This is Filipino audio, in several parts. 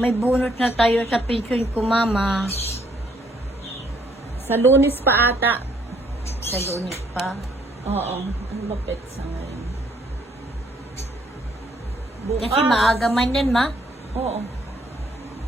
May bunot na tayo sa pension ko, mama. Sa lunis pa ata. Sa lunes pa. Oo. Ano ba petsa ngayon? Bukas. Kasi maaga man yan, ma. Oo.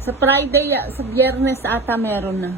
Sa Friday, ah, sa biyernes ata meron na.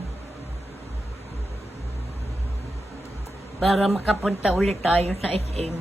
Para makapunta ulit tayo sa SM.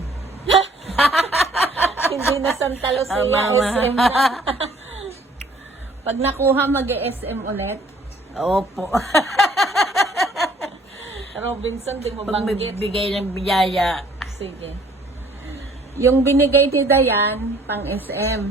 Hindi na Santa Lucia, Ah, mama. SM na. Pag nakuha, mag-SM ulit. Opo. Robinson, di mo banggit. bigay ng biyaya. Sige. Yung binigay ni Dayan, pang SM.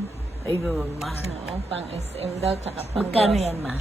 Ay, mama. Oo, pang SM daw, tsaka pang Magkano yan, ma?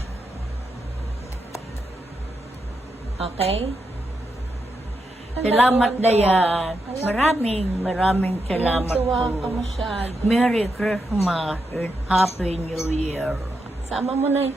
Okay? Salamat. Alam- Maraming, maraming salamat Tuwa ka po. masyado. Merry Christmas and Happy New Year. Sama mo na